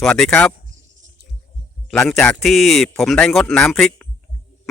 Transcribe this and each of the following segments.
สวัสดีครับ หลังจากที่ผมได้งดน้ำพริก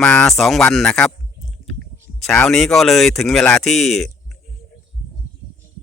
มาสองวันนะครับ เช้านี้ก็เลยถึงเวลาที่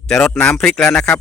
จะรดน้ำพริกแล้วนะครับ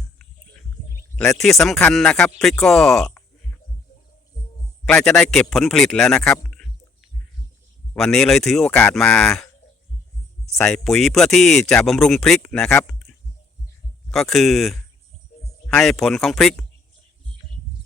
และที่สำคัญนะครับพริกก็ใกล้จะได้เก็บผลผลิตแล้วนะครับ วันนี้เลยถือโอกาสมา ใส่ปุ๋ยเพื่อที่จะบำรุงพริกนะครับ ก็คือให้ผลของพริก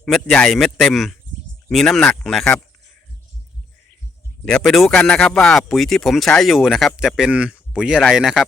เม็ดใหญ่เม็ดเต็ม มีน้ำหนักนะครับ เดี๋ยวไปดูกันนะครับว่าปุ๋ยที่ผมใช้อยู่นะครับ จะเป็นปุ๋ยอะไรนะครับ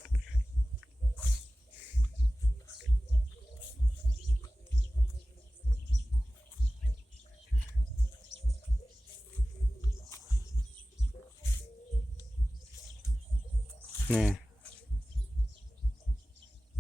นี่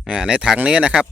อ่าในถังนี้นะครับ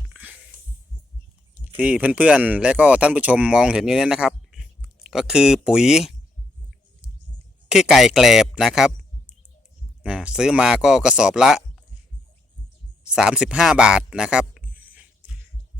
ที่เพื่อนๆ และก็ท่านผู้ชมมองเห็นอยู่นี้นะครับ ก็คือปุ๋ยขี้ไก่แกลบนะครับนะซื้อมาก็กระสอบละ 35 บาทนะครับ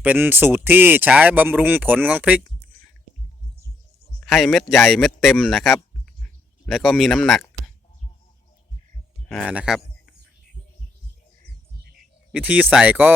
เป็นสูตรที่ใช้บำรุงผลของพริก ให้เม็ดใหญ่เม็ดเต็มนะครับ แล้วก็มีน้ำหนักนะครับ วิธีใส่ก็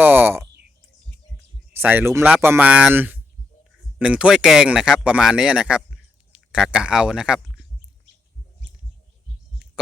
ใส่หลุมละประมาณหนึ่งถ้วยแกงนะครับ ประมาณนี้นะครับกะกะเอานะครับ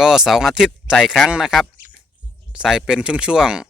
ก็สองอาทิตย์ใส่ครั้งนะครับ ใส่เป็นช่วงๆ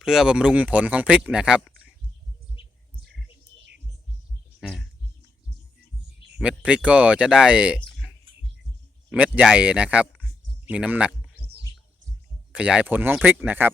เพื่อบำรุงผลของพริกนะครับเนี่ยเม็ดพริกก็จะได้เม็ดใหญ่นะครับ มีน้ำหนักขยายผลของพริกนะครับ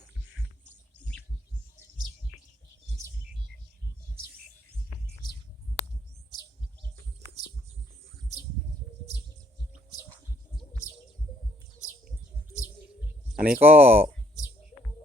อันนี้ก็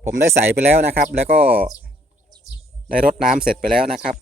ผมได้ใส่ไปแล้วนะครับ แล้วก็ได้รดน้ำเสร็จไปแล้วนะครับ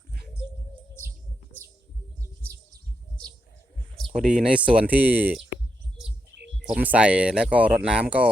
พอดีในส่วนที่ผมใส่แล้วก็รดน้ำก็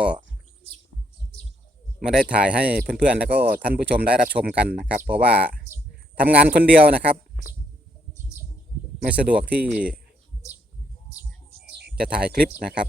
ไม่ได้ถ่ายให้เพื่อนๆ แล้วก็ท่านผู้ชมได้รับชมกันนะครับ เพราะว่าทำงานคนเดียวนะครับ ไม่สะดวกที่จะถ่ายคลิปนะครับ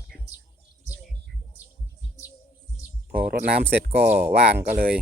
อรดน้ำเสร็จก็ว่างก็เลย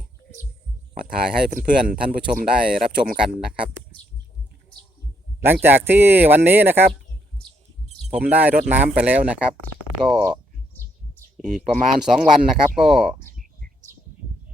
มาถ่ายให้เพื่อนๆท่านผู้ชมได้รับชมกันนะครับ หลังจากที่วันนี้นะครับ ผมได้รดน้ำไปแล้วนะครับ ก็อีกประมาณสองวันนะครับ ก็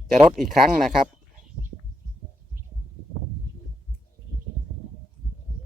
จะรดอีกครั้งนะครับ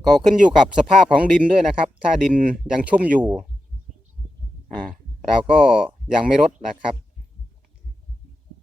ก็ขึ้นอยู่กับสภาพของดินด้วยนะครับ ถ้าดินยังชุ่มอยู่ อ่าเราก็ยังไม่รดนะครับ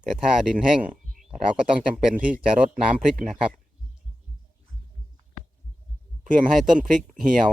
แต่ถ้าดินแห้ง เราก็ต้องจำเป็นที่จะรดน้ำพริกนะครับ เพื่อไม่ให้ต้นพริกเหี่ยว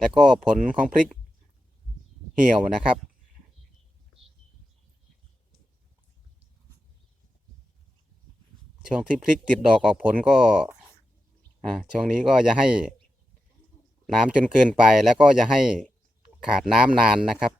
และก็ผลของพริกเหี่ยวนะครับช่วงที่พริกติดดอกออกผลก็ช่วงนี้ก็จะให้น้ำจนเกินไปแล้วก็จะให้ขาดน้ำนานนะครับ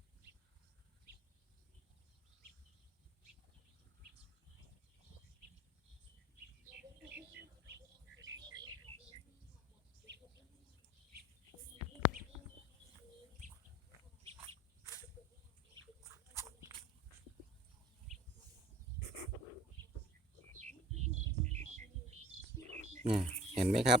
เห็นไหมครับ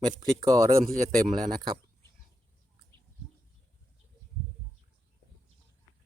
เม็ดพริกก็เริ่มที่จะเต็มแล้วนะครับ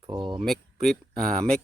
พอเม็ดพริกอ่าเม็ด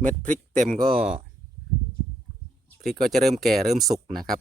เม็ดพริกเต็มก็ พริกก็จะเริ่มแก่เริ่มสุกนะครับ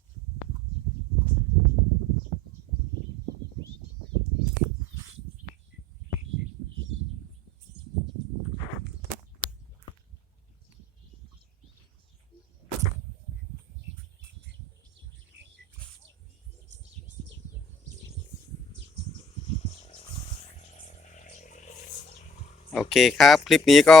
โอเคครับ คลิปนี้ก็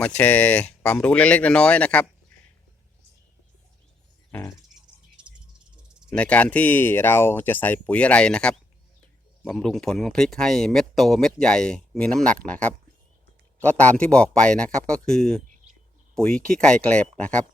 มาแชร์ความรู้เล็กๆน้อยๆนะครับ ในการที่เราจะใส่ปุ๋ยอะไรนะครับบำรุงผลของพริกให้เม็ดโตเม็ดใหญ่มีน้ำหนักนะครับ ก็ตามที่บอกไปนะครับก็คือ ปุ๋ยขี้ไก่แกลบนะครับ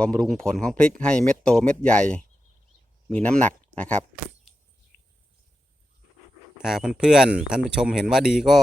บำรุงผลของพริกให้เม็ดโตเม็ดใหญ่มีน้ำหนักนะครับ ถ้าเพื่อนๆท่านผู้ชมเห็นว่าดีก็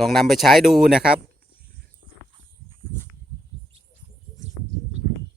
ลองนำไปใช้ดูนะครับ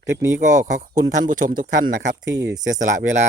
คลิปนี้ก็ขอบคุณท่านผู้ชมทุกท่านนะครับ ที่เสียสละเวลา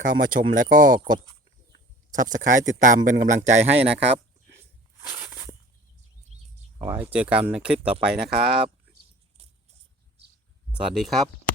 เข้ามาชมแล้วก็กด Subscribe ติดตามเป็นกำลังใจให้นะครับเอาไว้เจอกันในคลิปต่อไปนะครับ สวัสดีครับ